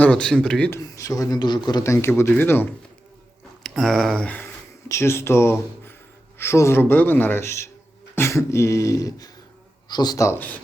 Народ, всім привіт! Сьогодні дуже коротеньке буде відео. Е, чисто що зробили нарешті і що сталося.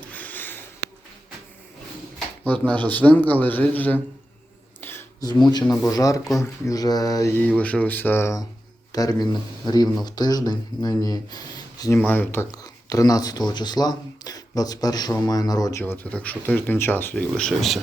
От наша свинка лежить вже, змучена, бо жарко, і вже їй лишився термін рівно в тиждень. Нині знімаю так 13 числа, 21-го має народжувати, так що тиждень часу їй лишився.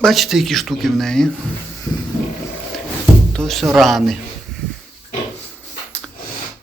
Бачите, які штуки в неї? То все рани.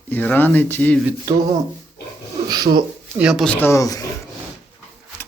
І рани ті від того, що я поставив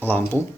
лампу.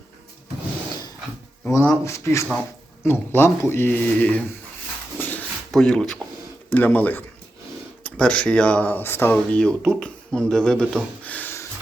Вона успішна, ну, лампу і поїлочку для малих. Перший я ставив її отут, де вибито.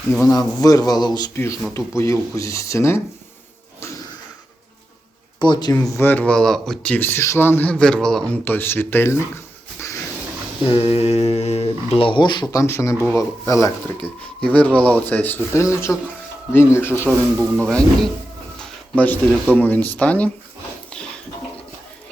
І вона вирвала успішно ту поїлку зі стіни. Потім вирвала оті всі шланги, вирвала он той світильник. Благо, що там ще не було електрики. І вирвала оцей світильничок. Він, якщо що, він був новенький. Бачите, в якому він стані.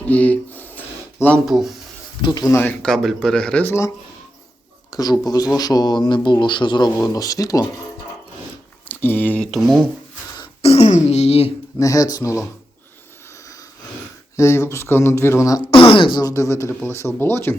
І лампу, тут вона як кабель перегризла. Кажу, повезло, що не було ще зроблено світло. І тому її не гецнуло. Я її випускав на двір, вона, як завжди, вителіпалася в болоті,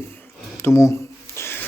тому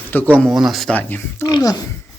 в такому вона стані. Але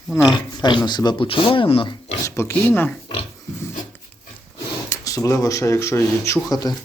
вона файно себе почуває, вона спокійна. Особливо, ще якщо її чухати,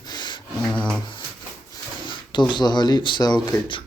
е, то взагалі все окейчик.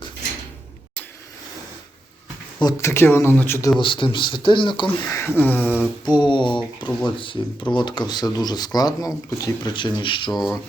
От таке воно начудило з тим світильником. Е, По проводці проводка все дуже складно, по тій причині, що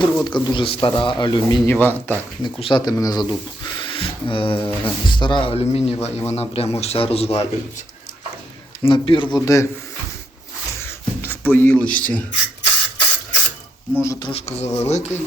Проводка дуже стара, алюмінієва. Так, не кусати мене за дупу. Е, стара алюмінієва і вона прямо вся розвалюється. Напір води в поїлочці. Може трошки завеликий.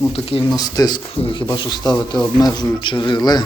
Ну такий в нас тиск, хіба що ставити обмежуючи реле.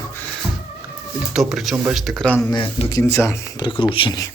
То причому, бачите, кран не до кінця прикручений.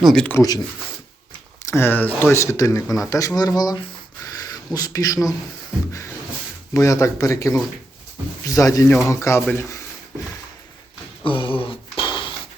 Ну, відкручений. Е, той світильник вона теж вирвала успішно, бо я так перекинув ззаді нього кабель. Е,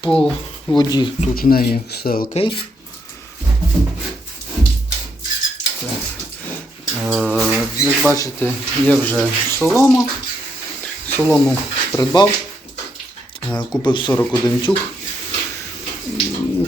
По воді тут в неї все окей. Е, Як бачите, є вже солома. Солому придбав, Е, купив 41 тюк.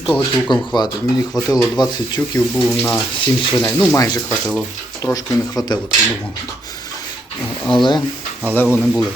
Того цілком хватить. Мені хватило 20 тюків, був на 7 свиней. Ну майже хватило. Трошки не хватило, би мовити. Але, але вони були.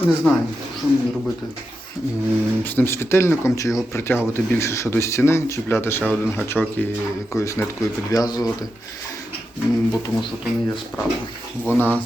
Не знаю, що мені робити з тим світильником, чи його притягувати більше ще до стіни, чіпляти ще один гачок і якоюсь ниткою підв'язувати. Бо тому що то не є справа. Вона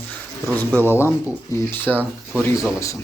розбила лампу і вся порізалася.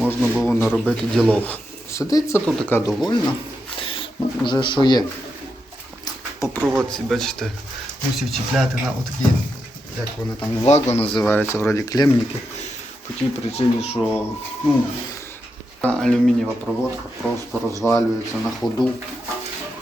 Можна було наробити ділов. Сидиться тут така довольна. Ну, вже що є. По проводці, бачите, мусив чіпляти на отакі, як вони там ваго називаються, вроді клемники. По тій причині, що ну, алюмінієва проводка просто розвалюється на ходу.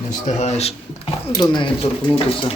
Не встигаєш до неї торкнутися.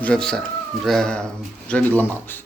Вже все, вже, вже відламалось.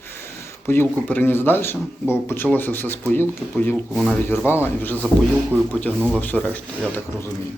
Поїлку переніс далі, бо почалося все з поїлки, поїлку вона відірвала і вже за поїлкою потягнула всю решту, я так розумію.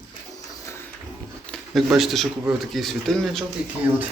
Як бачите, що купив такий світильничок, який от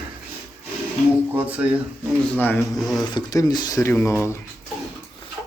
мух коцає. Ну не знаю, його ефективність все рівно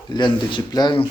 ленти чіпляю.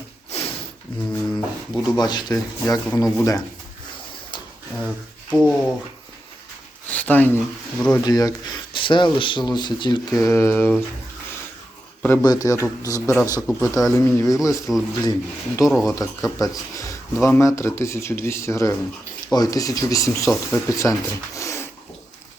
Буду бачити, як воно буде. Е, По стайні вроді як все, лишилося тільки прибити. Я тут збирався купити алюмінієвий лист, але блін, дорого так капець. 2 метри 1200 гривень. Ой, 1800 в епіцентрі.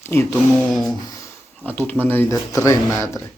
І тому. А тут в мене йде 3 метри.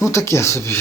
Ну таке собі.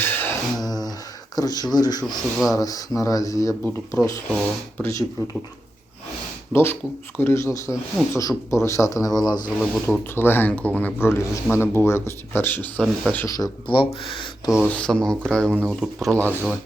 Е, Коротше, вирішив, що зараз наразі я буду просто причіплю тут дошку, скоріш за все. Ну, це щоб поросята не вилазили, бо тут легенько вони пролізуть. У мене було якось ті перші, самі перші, що я купував, то з самого краю вони отут пролазили.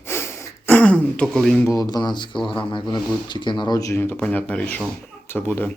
то коли їм було 12 кг, як вони будуть тільки народжені, то понятна річ, що це буде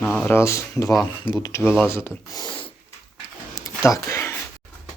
на раз, два будуть вилазити. Так.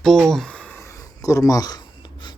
По кормах.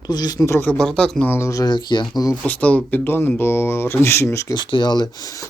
Тут, звісно, трохи бардак, ну, але вже як є. Ну, Поставив піддони, бо раніше мішки стояли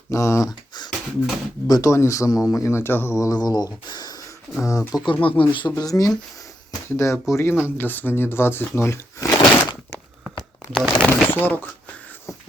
на бетоні самому і натягували вологу. Е, По кормах в мене все без змін. Іде поріна для свині 20.0 20.40.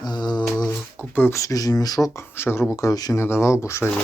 Е, Купив свіжий мішок, ще, грубо кажучи, не давав, бо ще його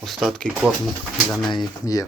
остатки корму для неї є.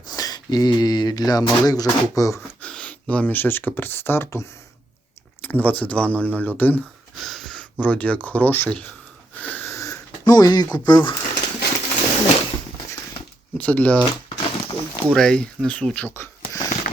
І для малих вже купив два мішечка предстарту 22001. Вроді як хороший. Ну і купив. Це для курей несучок.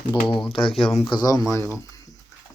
Бо, так як я вам казав, маю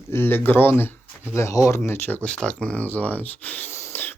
легрони, легорни, чи якось так вони називаються.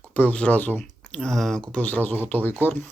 Купив зразу, е, купив зразу готовий корм.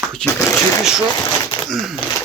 Хотів чи пішов.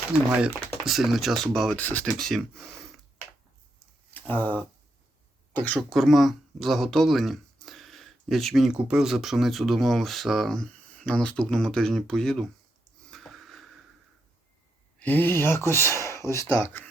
Немає сильно часу бавитися з тим всім. Е, так що корма заготовлені. Ячмінь купив, за пшеницю домовився на наступному тижні поїду. І якось ось так.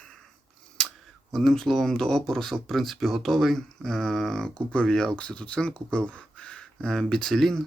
Одним словом, до опороса, в принципі, готовий. Е, Купив я окситоцин, купив е, біцелін.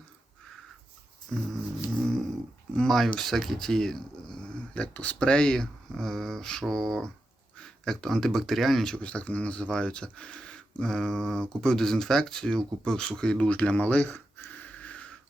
Маю всякі ті, е, як то спреї, що як то антибактеріальні, якось так вони називаються. Е, Купив дезінфекцію, купив сухий душ для малих.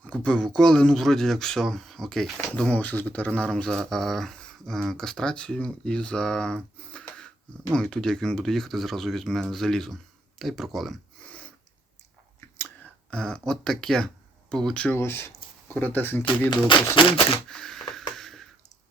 Купив уколи, ну вроді як все окей. Домовився з ветеринаром за е, е, кастрацію і за. Ну і тоді, як він буде їхати, зразу візьме залізо. Та й проколем. От таке вийшло коротесеньке відео по свинці.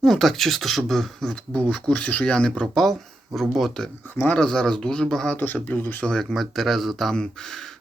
Ну так, чисто, щоб були в курсі, що я не пропав. Роботи хмара зараз дуже багато, ще плюс до всього, як мать Тереза, там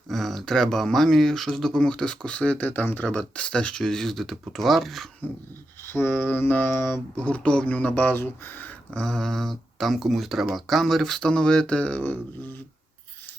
е, треба мамі щось допомогти скосити, там треба з тещою з'їздити по товар в, на гуртовню, на базу. Е, там комусь треба камери встановити, е,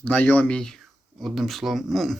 знайомій, одним словом. Ну,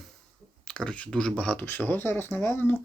коротше, дуже багато всього зараз навалено.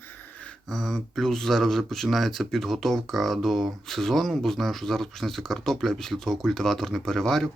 Е, Плюс зараз вже починається підготовка до сезону, бо знаю, що зараз почнеться картопля, а після того культиватор не переварю.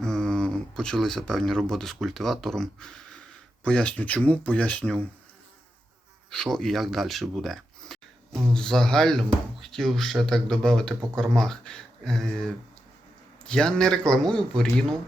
Е, Почалися певні роботи з культиватором. Поясню чому, поясню, що і як далі буде. В загальному хотів ще так додати по кормах. Е, Я не рекламую поріну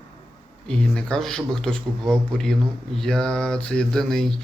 і не кажу, щоб хтось купував поріну. Я це єдиний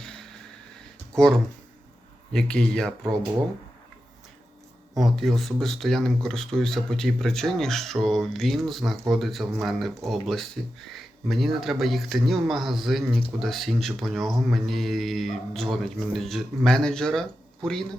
корм, який я пробував. От, і особисто я ним користуюся по тій причині, що він знаходиться в мене в області. Мені не треба їхати ні в магазин, ні кудись інше по нього. Мені дзвонить менедж- менеджера Пуріни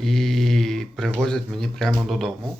і привозять мені прямо додому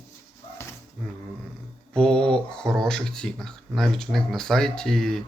по хороших цінах. Навіть в них на сайті,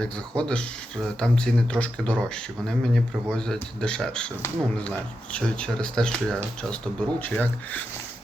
як заходиш, е, там ціни трошки дорожчі. Вони мені привозять дешевше. Ну, не знаю, чи через те, що я часто беру, чи як.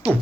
Ну,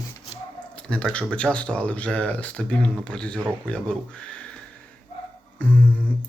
не так, щоб часто, але вже стабільно на протязі року я беру.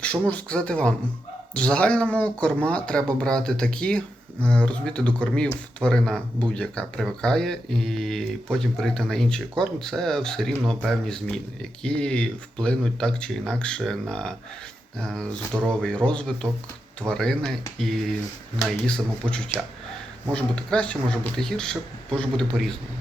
Що можу сказати вам? В загальному корма треба брати такі. е, Розуміти, до кормів тварина будь-яка привикає, і потім перейти на інший корм це все рівно певні зміни, які вплинуть так чи інакше на здоровий розвиток тварини і на її самопочуття. Може бути краще, може бути гірше, може бути по-різному.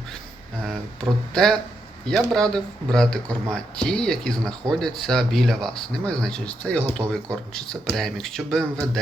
Е, Проте я б радив брати корма ті, які знаходяться біля вас. Немає значення, чи це є готовий корм, чи це премікс, чи БМВД,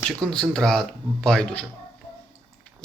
чи концентрат, байдуже.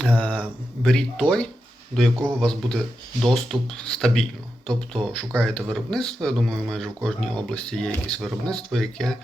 Е, Беріть той, до якого у вас буде доступ стабільно. Тобто шукаєте виробництво, я думаю, майже в кожній області є якесь виробництво, яке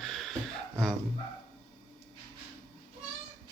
е,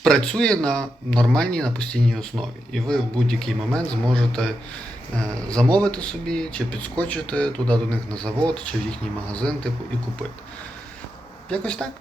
працює на нормальній, на постійній основі. І ви в будь-який момент зможете е, замовити собі, чи підскочити туди до них на завод, чи в їхній магазин, типу, і купити. Якось так.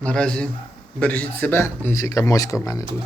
Наразі бережіть себе. Яка моська в мене тут.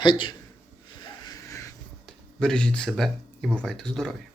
Геть. Бережіть себе і бувайте здорові!